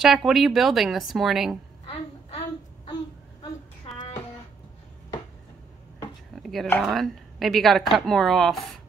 Jack, what are you building this morning? I'm I'm I'm I'm tired. Trying to get it on. Maybe you got to cut more off.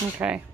Okay.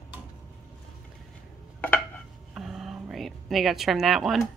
All right. Now you got to trim that one.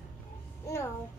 No.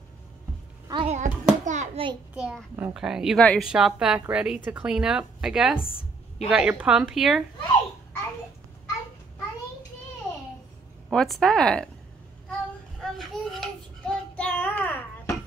I have to put that right there. Okay. You got your shop back ready to clean up, I guess? You got your pump here? Wait, I I I need this. What's that? Um um this is good down.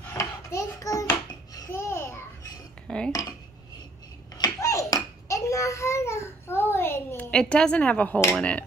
This goes there. Okay. Wait, it not has a hole in it. It doesn't have a hole in it.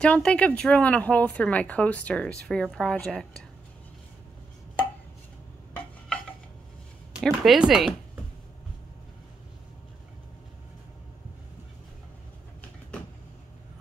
Don't think of drilling a hole through my coasters for your project. You're busy.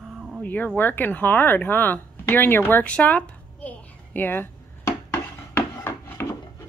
Oh, you're working hard, huh? You're in your workshop? Yeah. Yeah.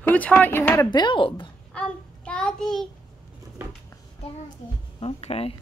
Who taught you how to build? Um, Daddy. Daddy. Okay.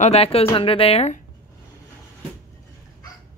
Oh, that goes under there?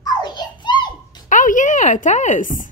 Oh, it's thick. Oh, yeah, it does.